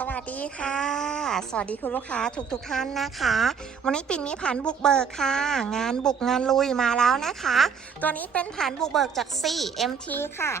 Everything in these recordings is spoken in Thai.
สวัสดีค่ะ สวัสดีคุณลูกค้าทุกทุกๆท่านนะคะ วันนี้ปิ่นมีแผนบุกเบิกค่ะ งานบุกงานลุยมาแล้วนะคะ ตัวนี้เป็นแผนบุกเบิกจาก CMT ค่ะ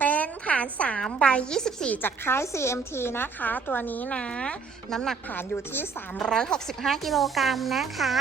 เป็นผาน3ใบ 24 จากค่าย CMT นะคะ ตัวนี้นะ น้ำหนักผานอยู่ที่ 365 กิโลกรัมนะคะ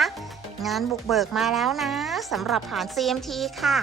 งานบุกเบิกมาแล้วนะสำหรับผาน CMT ค่ะ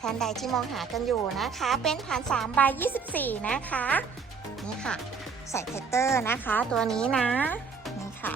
ท่านใดที่มองหากันอยู่นะคะ เป็นผาน3ใบ 24 นะคะ นี่ค่ะ ใส่แท็กเตอร์นะคะ ตัวนี้นะ นี่ค่ะ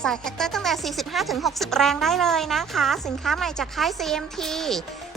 ใส่แท็กเตอร์ตั้งแต่ 45ถึง60 แรงได้เลยนะคะ สินค้าใหม่จากค่าย CMT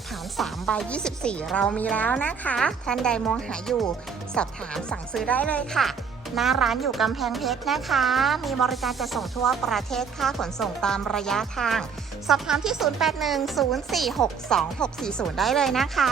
ฐาน3ใบ 24 เรามีแล้วนะคะ ท่านใดมองหาอยู่ สอบถามสั่งซื้อได้เลยค่ะ หน้าร้านอยู่กำแพงเพชรนะคะ มีบริการจะส่งทั่วประเทศค่าขนส่งตามระยะทาง สอบถามที่ 0810462640 ได้เลยนะคะ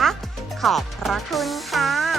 ขอบพระคุณค่ะ